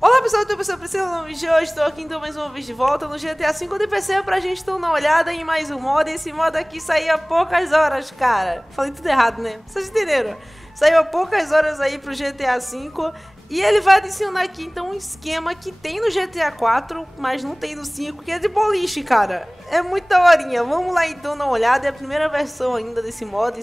Olá pessoal, eu sou Priscila no vídeo de hoje, estou aqui então mais uma vez de volta no GTA V de PC pra gente dar uma olhada em mais um mod. Esse mod aqui saiu há poucas horas, cara. Falei tudo errado, né? Vocês entenderam? Saiu há poucas horas aí pro GTA V e ele vai adicionar aqui então um esquema que tem no GTA 4, mas não tem no 5, que é de boliche, cara. É muito daorinha. Vamos lá então dar uma olhada. É a primeira versão ainda desse mod,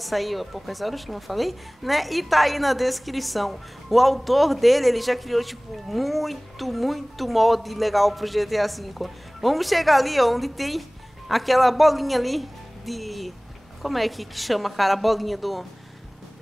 saiu há poucas horas, como eu falei, né? E tá aí na descrição. O autor dele, ele já criou tipo muito, muito mod legal pro GTA 5. Vamos chegar ali, ó, onde tem aquela bolinha ali de como é que, que chama, cara, a bolinha do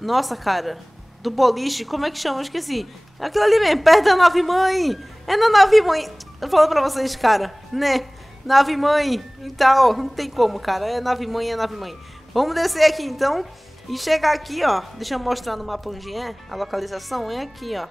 Nossa, cara, do boliche, como é que chama? Eu esqueci. Aquilo ali mesmo, perto da nave mãe. É na nave mãe. Eu falo pra vocês, cara, né? Nave mãe Então, Não tem como, cara. É nave mãe, é nave mãe. Vamos descer aqui então. E chegar aqui, ó. Deixa eu mostrar no mapa onde é. A localização é aqui, ó.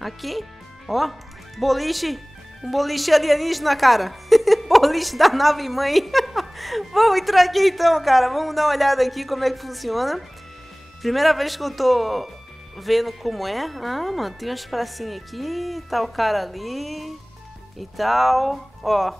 Aqui, ó. Boliche. Um boliche alienígena, cara. boliche da nave mãe. Vamos entrar aqui então, cara. Vamos dar uma olhada aqui como é que funciona. Primeira vez que eu tô vendo como é. Ah, mano, tem umas pracinhas aqui, tá o cara ali e tal. Ó,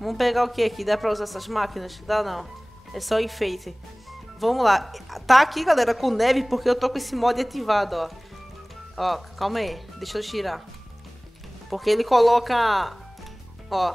vamos pegar o que aqui? Dá pra usar essas máquinas? Dá não, é só enfeite. Vamos lá, tá aqui galera com neve porque eu tô com esse mod ativado, ó. Ó, calma aí, deixa eu tirar. Porque ele coloca, ó,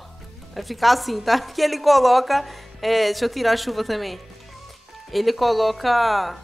vai ficar assim, tá? Que ele coloca, é, deixa eu tirar a chuva também. Ele coloca...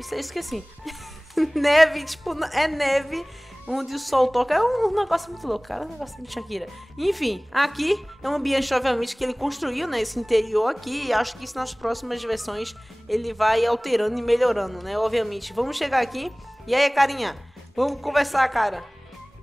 Esqueci. neve, tipo, é neve onde o sol toca. É um negócio muito louco, cara. É um negócio de Shakira. Enfim, aqui é um ambiente, obviamente, que ele construiu, né? Esse interior aqui. E acho que isso nas próximas versões ele vai alterando e melhorando, né? Obviamente. Vamos chegar aqui. E aí, carinha? Vamos conversar, cara.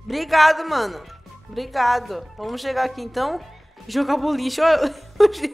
Obrigado, mano. Obrigado. Vamos chegar aqui então. Jogar boliche.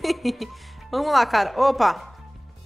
Vamos lá, cara. Opa.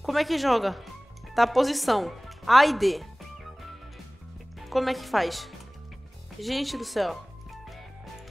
Como é que joga? Tá posição. A e D. Como é que faz? Gente do céu.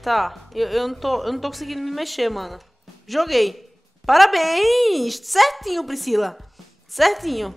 Tá, eu, eu, não tô, eu não tô conseguindo me mexer, mano. Joguei. Parabéns! Certinho, Priscila. Certinho.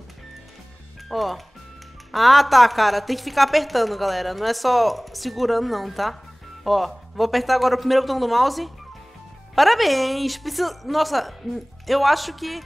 Ó. Ah, tá, cara. Tem que ficar apertando, galera. Não é só segurando, não, tá? Ó, vou apertar agora o primeiro botão do mouse. Parabéns! Priscila... Nossa, eu acho que...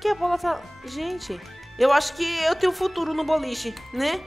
Que a bola tá... Gente... Eu acho que eu tenho futuro no boliche, né?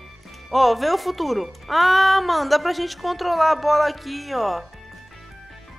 Ó, vê o futuro. Ah, mano, dá pra gente controlar a bola aqui, ó.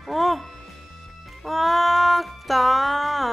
Ó. Ah, tá.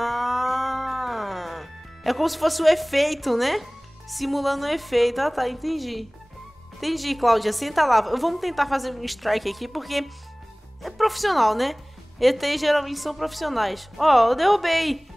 É como se fosse o efeito, né? Simulando o efeito. Ah, tá, entendi. Entendi, Cláudia. Senta lá. Vamos tentar fazer um strike aqui, porque é profissional, né? ETs geralmente são profissionais. Ó, eu derrubei.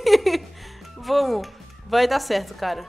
Vamos. Vai dar certo, cara.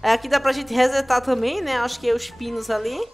Aqui dá pra gente resetar também, né? Acho que é os pinos ali.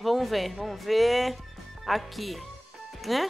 Vamos ver, vamos ver. Aqui, né?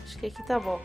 Acho que aqui tá bom.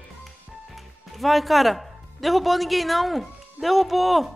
Vai, cara. Derrubou ninguém, não. Derrubou.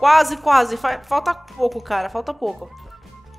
Quase, quase. Falta pouco, cara. Falta pouco.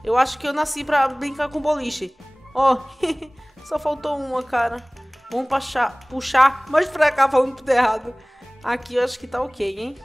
Eu acho que eu nasci pra brincar com boliche. Ó, oh, só faltou uma, cara. Vamos puxar, puxar mais pra cá falando tudo errado. Aqui eu acho que tá ok, hein?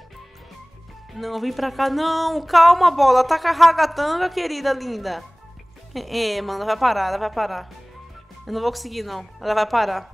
Não, vem pra cá. Não, calma, bola. Tá com a ragatanga, querida linda. É, é, mano, vai parar, ela vai parar. Eu não vou conseguir, não. Ela vai parar.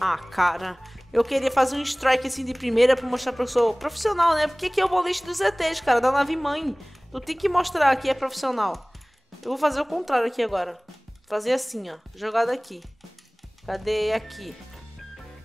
Ah, cara. Eu queria fazer um strike assim de primeira pra mostrar que eu sou profissional, né? Porque aqui é o boliche dos ETs, cara, da nave mãe. Eu tenho que mostrar que é profissional. Eu vou fazer o contrário aqui agora. Fazer assim, ó. Jogada aqui. Cadê aqui?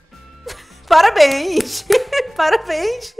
Parabéns! Parabéns!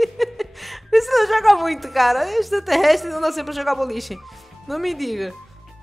Isso não joga muito, cara. Extraterrestre não nasceu pra jogar boliche. Não me diga.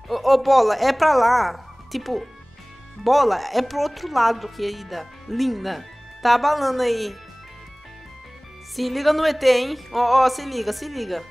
Ô, ô, bola, é pra lá. Tipo, bola, é pro outro lado, querida. Linda. Tá abalando aí. Se liga no ET, hein? Ó, ó, se liga, se liga.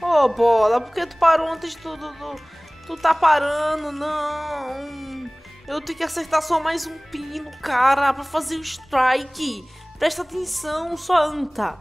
Ô, bola, por que tu parou antes de tudo? Tu, tu tá parando, não. Eu tenho que acertar só mais um pino, cara, pra fazer o strike. Presta atenção, sua anta.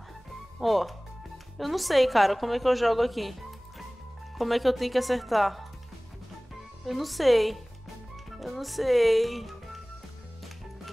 Ó, eu não sei, cara, como é que eu jogo aqui. Como é que eu tenho que acertar? Eu não sei. Eu não sei.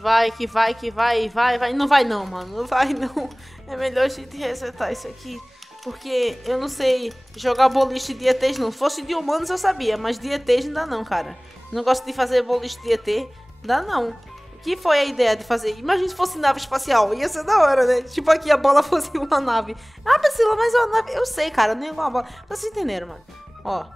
Vai, que vai, que vai, vai, vai. Não vai não, mano. Não vai não. É melhor a gente resetar isso aqui. Porque eu não sei jogar boliche de ETs não. Se fosse de humanos eu sabia, mas de ETs não dá não, cara. Não gosto de fazer boliche de ET. Dá não. Que foi a ideia de fazer? Imagina se fosse nave espacial. Ia ser da hora, né? Tipo aqui a bola fosse uma nave. Ah, Priscila, mas uma nave. Eu sei, cara. Nem uma bola. Vocês entenderam, mano? Ó.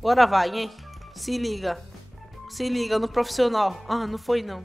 Bora vai, hein? Se liga. Se liga no profissional. Ah, não foi não.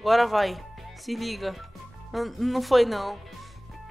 Agora vai. Se liga. Não, não foi não.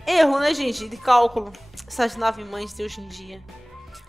Erro, né, gente? De cálculo. Essas nave mães de hoje em dia.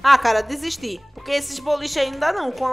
Ah, cara, desisti. Porque esses boliches aí não. Com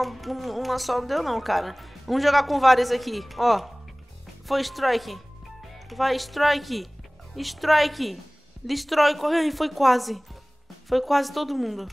uma, só não deu não, cara. Vamos jogar com vários aqui. Ó. Foi strike. Vai, strike. Strike. Destrói. Corre. Foi quase. Foi quase todo mundo.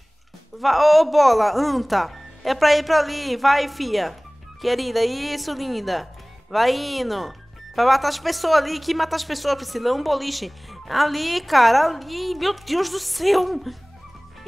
Vai, ô oh, bola. Anta. É pra ir pra ali. Vai, fia. Querida. Isso, linda. Vai indo. Vai matar as pessoas ali. Que matar as pessoas, Priscila? É um boliche. Ali, cara. Ali. Meu Deus do céu.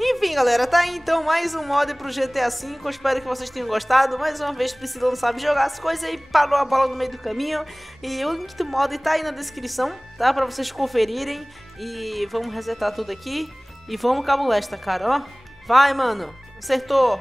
Enfim, galera, tá aí então mais um mod pro GTA V. Eu espero que vocês tenham gostado. Mais uma vez, Priscila não sabe jogar as coisas e parou a bola no meio do caminho. E o link do mod tá aí na descrição, tá? Pra vocês conferirem. E vamos resetar tudo aqui. E vamos com a molesta, cara, ó. Vai, mano. Acertou.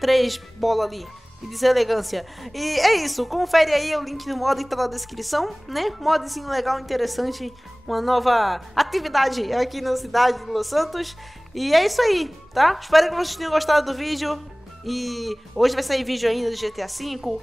Três bolas ali e deselegância. E é isso, confere aí o link do mod que tá na descrição, né? Modzinho legal, interessante, uma nova atividade aqui na cidade de Los Santos. E é isso aí, tá? Espero que vocês tenham gostado do vídeo. E hoje vai sair vídeo ainda do GTA V.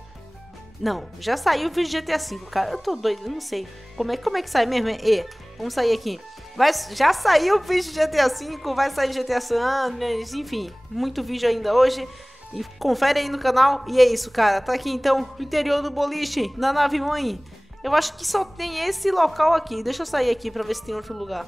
Não, já saiu o vídeo do GTA V, cara. Eu tô doido, não sei. Como é, como é que sai mesmo? E, vamos sair aqui. Vai, já saiu o vídeo de GTA V, vai sair GTA San Andreas, enfim, muito vídeo ainda hoje. E confere aí no canal. E é isso, cara. Tá aqui então o interior do boliche, na nave mãe. Eu acho que só tem esse local aqui. Deixa eu sair aqui pra ver se tem outro lugar.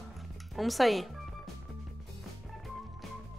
Vamos sair.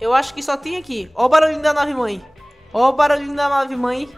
Eu acho que só tem aqui. Ó o barulhinho da nave mãe. Ó o barulhinho da nave mãe.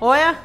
Olha.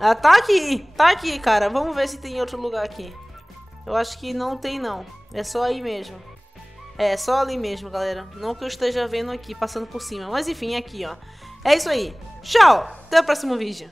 Ah, tá aqui. Tá aqui, cara. Vamos ver se tem outro lugar aqui. Eu acho que não tem, não. É só aí mesmo. É, só ali mesmo, galera. Não que eu esteja vendo aqui, passando por cima. Mas enfim, aqui, ó. É isso aí. Tchau! Até o próximo vídeo.